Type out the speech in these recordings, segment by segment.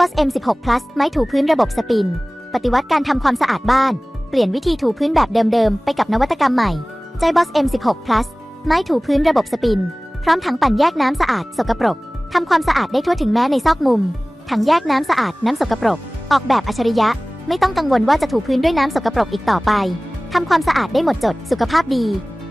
Boss M16 Plus ไม้ถูพื้นระบบสปิน ปฏิวัติการทำความสะอาดบ้าน เปลี่ยนวิธีถูพื้นแบบเดิมๆ ไปกับนวัตกรรมใหม่ Boss M16 Plus ไม้ถูพื้นระบบสปิน พร้อมถังปั่นแยกน้ำสะอาดสกปรกทำความสะอาดได้ทั่วถึงแม้ในซอกมุม ถังแยกน้ำสะอาดน้ำสกปรก ออกแบบอัจฉริยะ ไม่ต้องกังวลว่าจะถูพื้นด้วยน้ำสกปรกอีกต่อไปทำความสะอาดได้หมดจดสุขภาพดี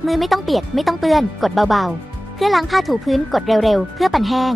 มือไม่ต้องเปียกไม่ต้องเปื้อน กดเบาๆ เพื่อล้างผ้าถูพื้นกดเร็วๆ เพื่อปั่นแห้ง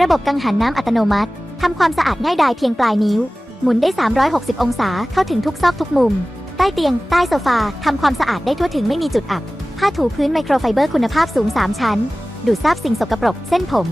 ระบบกังหันน้ำอัตโนมัติ ทำความสะอาดง่ายดายเพียงปลายนิ้ว หมุนได้ 360 องศาเข้าถึงทุกซอกทุกมุม ใต้เตียง ใต้โซฟาทำความสะอาดได้ทั่วถึงไม่มีจุดอับ ผ้าถูพื้นไมโครไฟเบอร์คุณภาพสูง 3 ชั้น ดูดซาบสิ่งสกปรก เส้นผม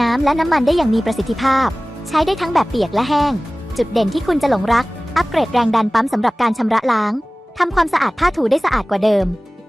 น้ำและน้ำมันได้อย่างมีประสิทธิภาพ ใช้ได้ทั้งแบบเปียกและแห้ง จุดเด่นที่คุณจะหลงรัก อัปเกรดแรงดันปั๊มสำหรับการชำระล้างทำความสะอาดผ้าถูได้สะอาดกว่าเดิม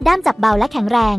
ด้ามจับเบาและแข็งแรง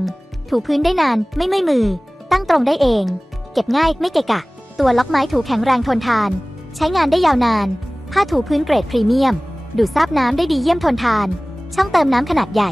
ถูพื้นได้นาน ไม่เมื่อยมือ ตั้งตรงได้เอง เก็บง่าย ไม่เกะกะ ตัวล็อกไม้ถูแข็งแรงทนทาน ใช้งานได้ยาวนาน ผ้าถูพื้นเกรดพรีเมียม ดูดซาบน้ำได้ดีเยี่ยมทนทาน ช่องเติมน้ำขนาดใหญ่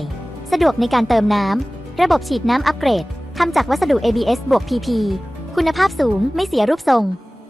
สะดวกในการเติมน้ำ ระบบฉีดน้ำอัปเกรดทำจากวัสดุ ABS บวก PP คุณภาพสูงไม่เสียรูปทรง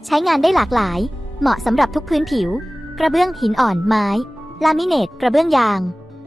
ใช้งานได้หลากหลาย เหมาะสำหรับทุกพื้นผิว กระเบื้องหินอ่อนไม้ ลามิเนตกระเบื้องยาง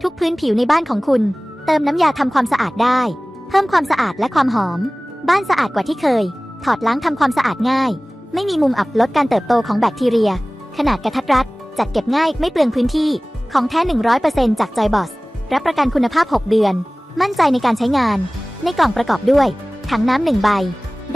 ทุกพื้นผิวในบ้านของคุณ เติมน้ำยาทำความสะอาดได้ เพิ่มความสะอาดและความหอม บ้านสะอาดกว่าที่เคย ถอดล้างทำความสะอาดง่าย ไม่มีมุมอับลดการเติบโตของแบคทีเรีย ขนาดกระทัดรัด จัดเก็บง่ายไม่เปลืองพื้นที่ ของแท้ 100%จากจอยบอสรับประกันคุณภาพ 6 เดือน มั่นใจในการใช้งาน ในกล่องประกอบด้วย ถังน้ำหนึ่งใบ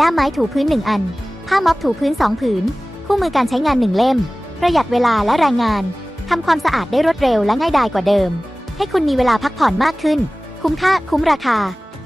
ด้ามไม้ถูพื้น 1 อัน ผ้าม็อบถูพื้น 2 ผืน คู่มือการใช้งาน 1 เล่ม ประหยัดเวลาและแรงงานทำความสะอาดได้รวดเร็วและง่ายดายกว่าเดิม ให้คุณมีเวลาพักผ่อนมากขึ้น คุ้มค่าคุ้มราคา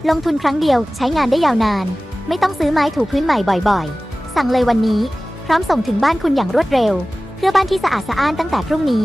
ลงทุนครั้งเดียวใช้งานได้ยาวนาน ไม่ต้องซื้อไม้ถูพื้นใหม่บ่อย ๆ สั่งเลยวันนี้ พร้อมส่งถึงบ้านคุณอย่างรวดเร็ว เพื่อบ้านที่สะอาดสะอ้านตั้งแต่พรุ่งนี้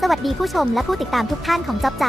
สวัสดีผู้ชมและผู้ติดตามทุกท่านของจ็อบใจ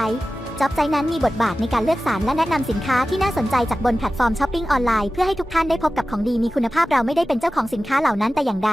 จ็อบใจนั้นมีบทบาทในการเลือกสรรและแนะนำสินค้าที่น่าสนใจจากบนแพลตฟอร์มช้อปปิ้งออนไลน์เพื่อให้ทุกท่านได้พบกับของดีมีคุณภาพเราไม่ได้เป็นเจ้าของสินค้าเหล่านั้นแต่อย่างใด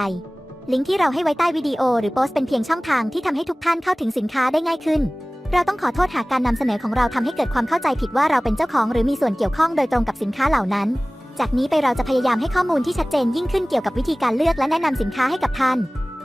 ลิงก์ที่เราให้ไว้ใต้วิดีโอหรือโพสต์เป็นเพียงช่องทางที่ทำให้ทุกท่านเข้าถึงสินค้าได้ง่ายขึ้น เราต้องขอโทษหากการนำเสนอของเราทำให้เกิดความเข้าใจผิดว่าเราเป็นเจ้าของ หรือมีส่วนเกี่ยวข้องโดยตรงกับสินค้าเหล่านั้น จากนี้ไปเราจะพยายามให้ข้อมูลที่ชัดเจนยิ่งขึ้นเกี่ยวกับวิธีการเลือกและแนะนำสินค้าให้กับท่าน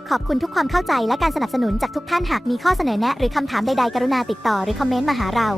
ขอบคุณทุกความเข้าใจและการสนับสนุนจากทุกท่านหากมีข้อเสนอแนะ หรือคำถามใดๆ กรุณาติดต่อหรือคอมเมนต์มาหาเรา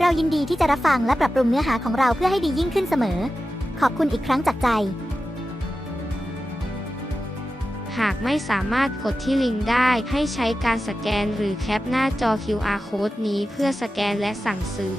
เรายินดีที่จะรับฟังและปรับปรุงเนื้อหาของเราเพื่อให้ดียิ่งขึ้นเสมอ ขอบคุณอีกครั้งจากใจ หากไม่สามารถกดที่ลิงก์ได้ให้ใช้การสแกนหรือแคปหน้าจอ QR Code นี้เพื่อสแกนและสั่งซื้อ